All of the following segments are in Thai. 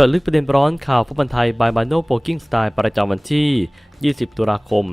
จาะลึกประเด็นร้อนข่าวฟุตบอลไทยบายบาโนโปกิ้งสไตล์ประจำวันที่ 20 ตุลาคม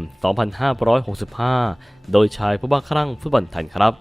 2565 โดยชายผู้บ้าคลั่งฟุตบอลไทยครับ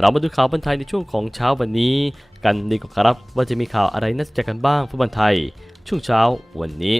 เรามาดูข่าวบอลไทยในช่วงของเช้าวันนี้ กันดีกว่าครับว่าจะมีข่าวอะไรน่าสนใจกันบ้างฟุตบอลไทย ช่วงเช้าวันนี้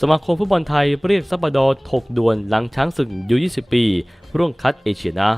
สมาคมฟุตบอลไทยเรียกซับบาดอถกดวลหลังช้างศึกยู20 ปี ร่วงคัดเอเชียนะ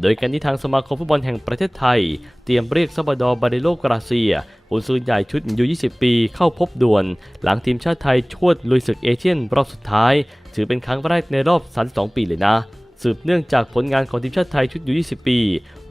โดยการที่ทางสมาคมฟุตบอลแห่งประเทศไทย เตรียมเรียกซาบาดอบาเดโลกราเซียหุ่นซื้อใหญ่ชุดยู20 ปีเข้าพบด่วน หลังทีมชาติไทยชวดลุยศึกเอเชียนรอบสุดท้าย ถือเป็นครั้งแรกในรอบ 32 ปีเลยนะ สืบเนื่องจากผลงานของทีมชาติไทยชุดยู20 ปี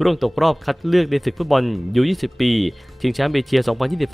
ร่วงตกรอบคัดเลือกในศึกฟุตบอลยู20 ปี ชิงแชมป์เอเชีย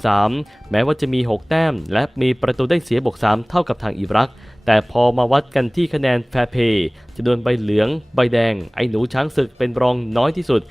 2023 แม้ว่าจะมี 6 แต้ม และมีประตูได้เสียบวก 3 เท่ากับทางอิรัก แต่พอมาวัดกันที่คะแนนแฟร์เพย์จะโดนใบเหลือง ใบแดง ไอ้หนูช้างศึกเป็นรองน้อยที่สุด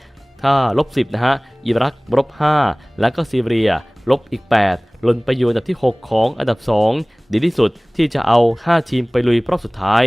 ถ้าลบ 10 นะฮะ อิรักลบ 5 แล้วก็ซีเรียลบอีก 8 ลนไปอยู่อันดับที่ 6 ของอันดับ 2 ดีที่สุดที่จะเอา 5 ทีมไปลุยรอบสุดท้าย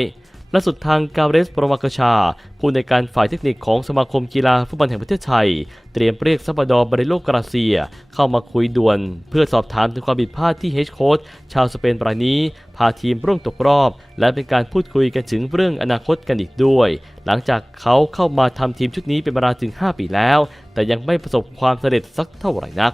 ละสุดทางกาเรสปรมากชา ผู้ในการฝ่ายเทคนิคของสมาคมกีฬาฟุตบอลแห่งประเทศไทย เตรียมเรียกซับบาดอร์บริโลกราเซีย เข้ามาคุยด่วน เพื่อสอบถามถึงความผิดพลาดที่เฮดโค้ชชาวสเปนรายนี้ พาทีมร่วงตกรอบ และเป็นการพูดคุยกันถึงเรื่องอนาคตกันอีกด้วย หลังจากเขาเข้ามาทำทีมชุดนี้เป็นเวลาถึง 5 ปีแล้ว แต่ยังไม่ประสบความสำเร็จสักเท่าไหร่นัก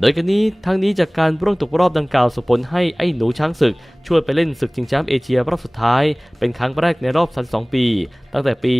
โดยกันนี้ทั้งนี้จากการร่วงตกรอบดังกล่าวส่งผลให้ไอ้หนูช้างศึก ช่วยไปเล่นศึกชิงแชมป์เอเชียรอบสุดท้าย เป็นครั้งแรกในรอบ 32 ปี ตั้งแต่ปี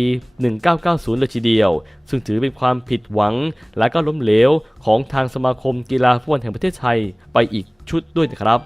1990 เลยทีเดียว ซึ่งถือเป็นความผิดหวังและก็ล้มเหลวของทางสมาคมกีฬาฟุตบอลแห่งประเทศไทยไปอีกชุดด้วยนะครับ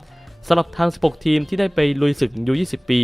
สำหรับทาง 16 ทีมที่ได้ไปลุยศึกยู20 ปี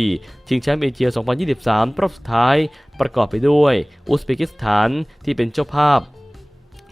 ชิงแชมป์เอเชีย 2023 รอบสุดท้าย ประกอบไปด้วย อุซเบกิสถานที่เป็นเจ้าภาพ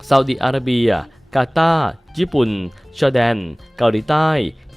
ซาอุดิอาระเบีย กาตาร์ ญี่ปุ่น จอร์แดน เกาหลีใต้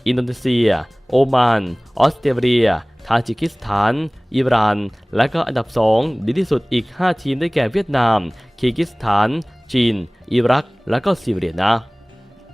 อินโดนีเซีย โอมาน ออสเตรเลีย ทาจิกิสถาน อิหร่าน และก็อันดับ 2 ดีที่สุดอีก 5 ทีมได้แก่เวียดนาม คีร์กิสถาน จีน อิรัก และก็ซีเรียนะ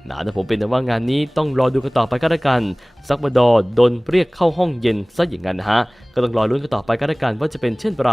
นะแต่ผมเป็นแต่ว่างานนี้ต้องรอดูกันต่อไปก็แล้วกัน ซักบดอโดนเรียกเข้าห้องเย็นซะอย่างนั้นนะฮะ ก็ต้องรอลุ้นกันต่อไปก็แล้วกันว่าจะเป็นเช่นไร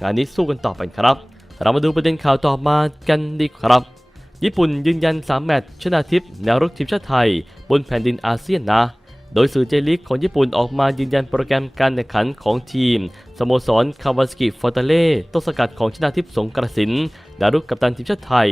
งานนี้สู้กันต่อไปครับ เรามาดูประเด็นข่าวต่อมากันดีครับ ญี่ปุ่นยืนยัน 3 แมตช์ชนะทิพย์แนวรุกทีมชาติไทย บนแผ่นดินอาเซียนนะ โดยสื่อเจลิกของญี่ปุ่นออกมายืนยันโปรแกรมการแข่งขันของทีม สโมสรคาวาสกิฟอร์ตาเล่ต้นสกัดของชนะทิพย์สงกระสิน ดารุกกัปตันทีมชาติไทย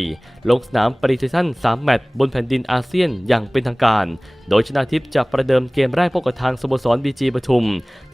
ลงสนามปริเซชัน3 แมตช์บนแผ่นดินอาเซียนอย่างเป็นทางการ โดยชนะทิพย์จะประเดิมเกมแรกพบกับทางสโมสรบีจีปทุม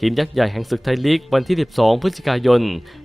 ทีมยักษ์ใหญ่แห่งศึกไทยลีกวันที่ 12 พฤศจิกายน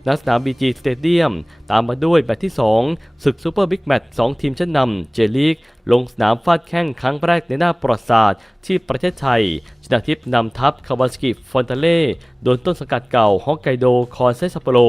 ณ สนามบีจีสเตเดียม ตามมาด้วยแมตช์ที่ 2 ศึกซูเปอร์บิ๊กแมตช์2ทีมชั้นนำเจลีก ลงสนามฟาดแข้งครั้งแรกในหน้าประวัติศาสตร์ที่ประเทศไทย ชนาทิพย์นำทัพคาวาสกิฟอนตาเล่โดนต้นสังกัดเก่าฮอกไกโดคอนเซซัปโปโร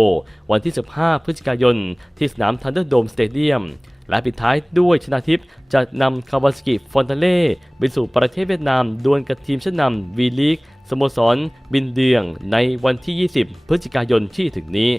วันที่ 15 พฤศจิกายน ที่สนามทันเดอร์โดมสเตเดียมและปิดท้ายด้วยชนาทิพย์จะนำคาวาสกิฟอนตาเล่ไปสู่ประเทศเวียดนามดวลกับทีมชั้นนำวีลีกสโมสร บินเดืองในวันที่ 20 พฤศจิกายนที่ถึงนี้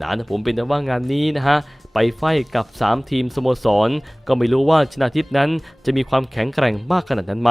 นะนะผมเป็นแต่ว่างานนี้นะฮะ ไปไฟกับ 3 ทีมสโมสร ก็ไม่รู้ว่าชนาทิพย์นั้นจะมีความแข็งแกร่งมากขนาดนั้นไหม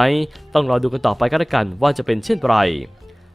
ต้องรอดูกันต่อไปก็แล้วกันว่าจะเป็นเช่นไร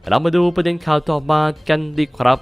เรามาดูประเด็นข่าวต่อมากันดีครับ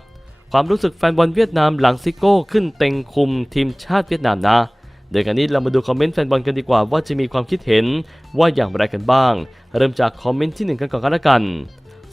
ความรู้สึกแฟนบอลเวียดนามหลังซิโก้ขึ้นเต็งคุมทีมชาติเวียดนามนะโดยการนี้เรามาดูคอมเมนต์แฟนบอลกันดีกว่าว่าจะมีความคิดเห็นว่าอย่างไรกันบ้าง เริ่มจากคอมเมนต์ที่หนึ่งกันก่อนก็แล้วกัน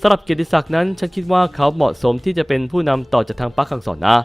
สำหรับเกียรติศักดิ์นั้นฉันคิดว่าเขาเหมาะสมที่จะเป็นผู้นำต่อจากทางปักคังสอนนะ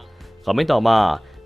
คอมเมนต์ต่อมา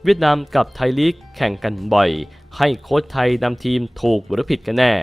เวียดนามกับไทยลีกแข่งกันบ่อย ให้โค้ชไทยนำทีมถูกหรือผิดกันแน่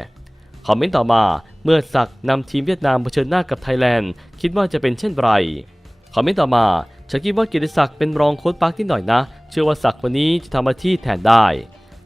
คอมเมนต์ต่อมาเมื่อศักย์นำทีมเวียดนามเผชิญหน้ากับไทยแลนด์คิดว่าจะเป็นเช่นไร คอมเมนต์ต่อมาฉันคิดว่ากียรติศักดิ์เป็นรองโค้ชปักนิดหน่อยนะ เชื่อว่าศักดิ์คนนี้จะทำหน้าที่แทนได้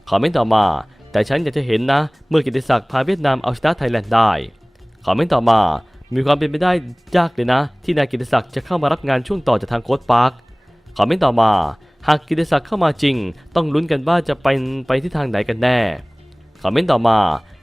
คอมเมนต์ต่อมา แต่ฉันอยากจะเห็นนะ เมื่อกียรติศักดิ์พาเวียดนามเอาชนะไทยแลนด์ได้ คอมเมนต์ต่อมามีความเป็นไปได้ยากเลยนะ ที่นายกิติศักดิ์จะเข้ามารับงานช่วงต่อจากทางโค้ชปาร์คคอมเมนต์ต่อมา หากกิติศักดิ์เข้ามาจริง ต้องลุ้นกันว่าจะไปไปที่ทางไหนกันแน่คอมเมนต์ต่อมา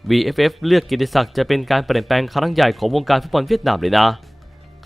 VFF เลือกกิติศักดิ์จะเป็นการเปลี่ยนแปลงครั้งใหญ่ของวงการฟุตบอลเวียดนามเลยนะ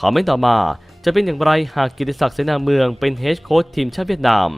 คอมเมนต์ต่อมาจะเป็นอย่างไรหากกิติศักดิ์เสนาเมืองเป็นเฮดโค้ชทีมชาติเวียดนาม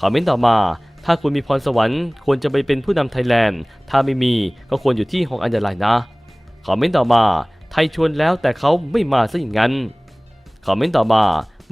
คอมเมนต์ต่อมาถ้าคุณมีพรสวรรค์ควรจะไปเป็นผู้นำไทยแลนด์ ถ้าไม่มีก็ควรอยู่ที่ฮองอันเดอร์ไลน์นะ คอมเมนต์ต่อมา ไทยชวนแล้วแต่เขาไม่มาซะอย่างนั้น คอมเมนต์ต่อมา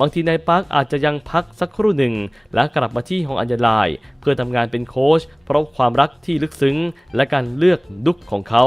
บางทีนายปาร์คอาจจะยังพักสักครู่หนึ่ง และกลับมาที่ฮองอันเดอร์ไลน์เพื่อทำงานเป็นโค้ชเพราะความรักที่ลึกซึ้ง และการเลือกดุกของเขา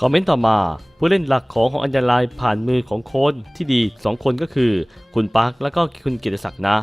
คอมเมนต์ต่อมาผู้เล่นหลักของของอัญญาลายผ่านมือของโค้ชที่ดี 2 คนก็คือ คุณปาร์คและก็คุณกิตศักดิ์นะ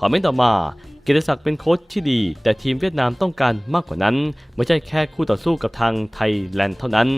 คอมเมนต์ต่อมากิตติศักดิ์เป็นโค้ชที่ดี แต่ทีมเวียดนามต้องการมากกว่านั้น ไม่ใช่แค่คู่ต่อสู้กับทางไทยแลนด์เท่านั้น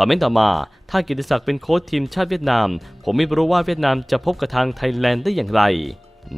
คอมเมนต์ต่อมา ถ้ากิติศักดิ์เป็นโค้ชทีมชาติเวียดนาม ผมไม่รู้ว่าเวียดนามจะพบกับทางไทยแลนด์ได้อย่างไร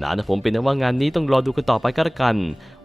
นะนะผมเป็นนว่างานนี้ต้องรอดูกันต่อไปก็แล้วกัน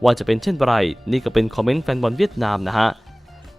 ว่าจะเป็นเช่นไร นี่ก็เป็นคอมเมนต์แฟนบอลเวียดนามนะฮะ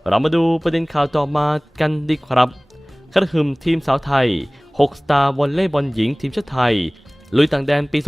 เรามาดูประเด็นข่าวต่อมากันดีครับกระหึ่มทีมสาวไทย 6 สตาร์วอลเลย์บอลหญิงทีมชาติไทยลุยต่างแดนปี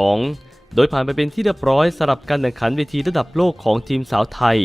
2022 โดยผ่านไปเป็นที่เรียบร้อยสำหรับการแข่งขันเวทีระดับโลกของทีมสาวไทย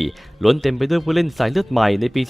ล้นเต็มไปด้วยผู้เล่นสายเลือดใหม่ในปี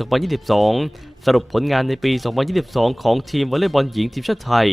2022 สรุปผลงานในปี 2022 ของทีมวอลเลย์บอลหญิงทีมชาติไทย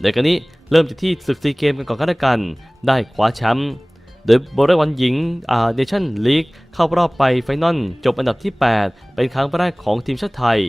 โดยกันนี้เริ่มจากที่ศึกซีเกมกันก่อนก็แล้วกัน ได้คว้าแชมป์โดยบริวันหญิงอาเนชั่นลีกเข้ารอบไปไฟนอลจบอันดับที่ 8 เป็นครั้งแรกของทีมชาติไทย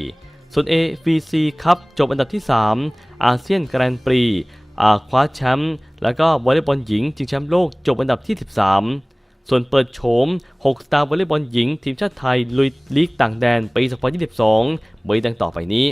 ส่วน AFC ครับจบอันดับที่ 3 อาเซียนแกรนด์ปรี คว้าแชมป์แล้วก็วอลเลย์บอลหญิงชิงแชมป์โลกจบอันดับที่ 13 ส่วนเปิดโฉม 6 สตาร์วอลเลย์บอลหญิง ทีมชาติไทยลุยลีกต่างแดนปี 2022ไว้ดังต่อไปนี้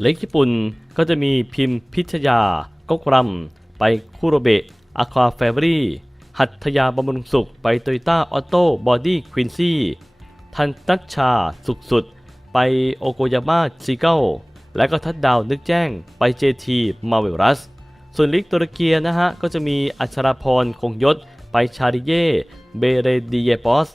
เล็กญี่ปุ่นก็จะมีพิมพ์พิชยา กกรัมไปคุโรเบะอะควาเฟเวอรี่หัตถยาบำรุงสุขไปโตโยต้าออโต้บอดี้ควินซี่ทันตัชชาสุขสุด ไปโอโกยาม่าซีเกิลและก็ทัดดาวนึกแจ้งไปเจทีมาเวรัส ส่วนลิกตุรเกียนะฮะก็จะมีอัชราพรคงยศ ไปชาริเย่ เบเรดิเยปอส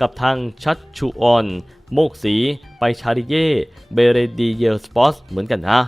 กับทางชัดชูออน โมกสี ไปชาริเย่ เบเรดิเยสปอส เหมือนกันนะ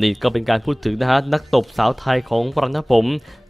นี่ก็เป็นการพูดถึงนะฮะนักตบสาวไทยของพวกเรานผม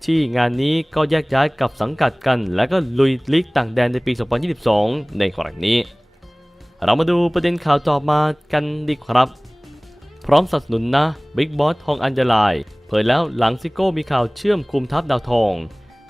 ที่งานนี้ก็แยกย้ายกับสังกัดกัน และก็ลุยลีกต่างแดนในปี 2022 ในครั้งนี้ เรามาดูประเด็นข่าวต่อมากันดีครับ พร้อมสนับสนุนนะบิ๊กบอสทองอัญญาลาย เผยแล้วหลังซิโก้มีข่าวเชื่อมคุมทัพดาวทอง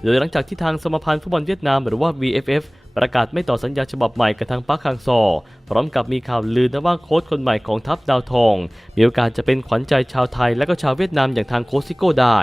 โดยหลังจากที่ทางสมาพันธ์ฟุตบอลเวียดนามหรือว่า VFF ประกาศไม่ต่อสัญญาฉบับใหม่กับทางปาร์คคังซอ พร้อมกับมีข่าวลือนะว่าโค้ชคนใหม่ของทัพดาวทอง มีโอกาสจะเป็นขวัญใจชาวไทยและก็ชาวเวียดนามอย่างทางโคชซิโก้ได้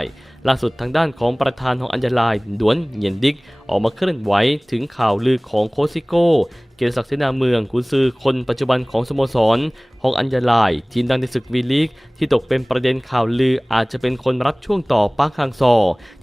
ล่าสุดทางด้านของประธานของอัญญาลายดวนเหยียนดิก ออกมาเคลื่อนไหวถึงข่าวลือของโคชซิโก้เกียรติศักดิ์เสนาเมืองกุนซือคนปัจจุบันของสโมสรฮองอัญญาลาย ทีมดังในศึกวีลีก ที่ตกเป็นประเด็นข่าวลืออาจจะเป็นคนรับช่วงต่อปาร์คคังซอ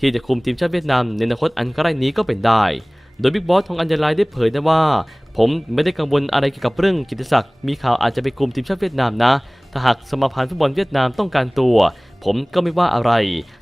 ที่จะคุมทีมชาติเวียดนามในอนาคตอันใกล้นี้ก็เป็นได้ โดยบิ๊กบอสของอัญญาลายได้เผยนะว่า ผมไม่ได้กังวลอะไรเกี่ยวกับเรื่องกิติศักดิ์มีข่าวอาจจะไปคุมทีมชาติเวียดนามนะ ถ้าหากสมาพันธ์ฟุตบอลเวียดนามต้องการตัว ผมก็ไม่ว่าอะไร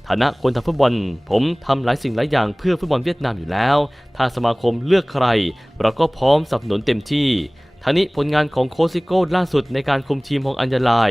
ฐานะคนทำฟุตบอล ผมทำหลายสิ่งหลายอย่างเพื่อฟุตบอลเวียดนามอยู่แล้ว ถ้าสมาคมเลือกใคร เราก็พร้อมสนับสนุนเต็มที่ทั้งนี้ผลงานของโคชซิโก้ล่าสุดในการคุมทีมของอัญญาลาย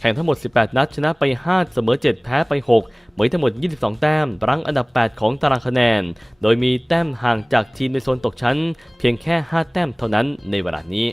แข่งทั้งหมด 18 นัดชนะไป 5 เสมอ 7 แพ้ไป 6 เหมยทั้งหมด 22 แต้ม รั้งอันดับ 8 ของตารางคะแนน โดยมีแต้มห่างจากทีมในโซนตกชั้น เพียงแค่ 5 แต้มเท่านั้นในเวลานี้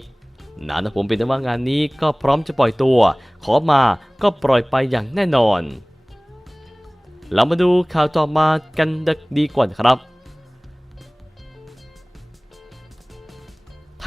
นานะผมเป็นว่างานนี้ก็พร้อมจะปล่อยตัว ขอมาก็ปล่อยไปอย่างแน่นอน เรามาดูข่าวต่อมากันดีกว่าครับ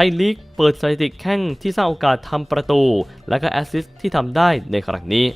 ยลีกเปิดสถิติแข่งที่สร้างโอกาสทำประตู และก็แอสซิสต์ที่ทำได้ในครั้งนี้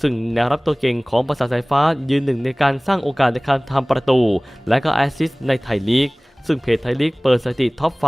ซึ่งแนวรับตัวเก่งของประสาสายฟ้ายืนหนึ่งในการสร้างโอกาสในการทำประตู และก็แอสซิสต์ในไทยลีกซึ่งเพจไทยลีกเปิดสถิติท็อปไฟ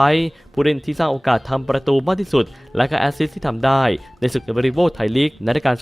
ผู้เล่นที่สร้างโอกาสทำประตูมากที่สุด และก็แอสซิสที่ทำได้ ในศึกเอเวอริโวไทยลีกในฤดูกาล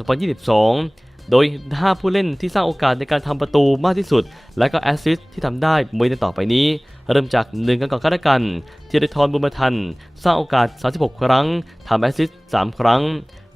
2022 โดย 5 ผู้เล่นที่สร้างโอกาสในการทำประตูมากที่สุด และก็แอสซิสที่ทำได้มวยในต่อไปนี้ เริ่มจากหนึ่งกันก่อนก็แล้วกันธีรทรบุญมาทัน สร้างโอกาส 36 ครั้งทำแอสซิสต์3ครั้ง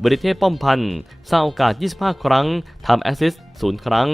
บริเทพป้อมพันธ์สร้างโอกาส 25 ครั้งทำแอสซิสต์0ครั้ง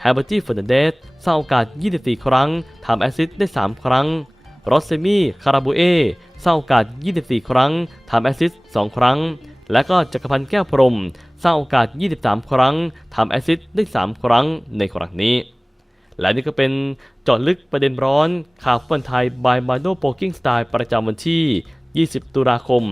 แฮร์เบอร์ตี้เฟอร์นันเดสสร้างโอกาส 24 ครั้งทำแอสซิสต์ได้ 3 ครั้งรอสเซมี่ คาราบูเอสร้างโอกาส 24 ครั้งทำแอสซิสต์ 2 ครั้ง และก็จักรพันธ์แก้วพรมสร้างโอกาส 23 ครั้งทำแอสซิสต์ได้ 3 ครั้งในครั้งนี้ และนี่ก็เป็นจอดลึกประเด็นร้อนข่าวฟุตบอลไทยบายมาโนโปกิ้งสไตล์ประจำวันที่ 20 ตุลาคม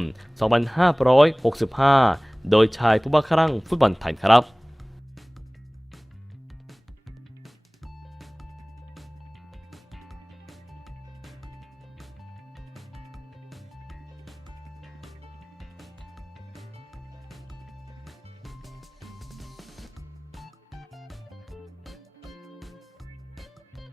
2565 โดยชายผู้บ้าคลั่งฟุตบอลไทยครับ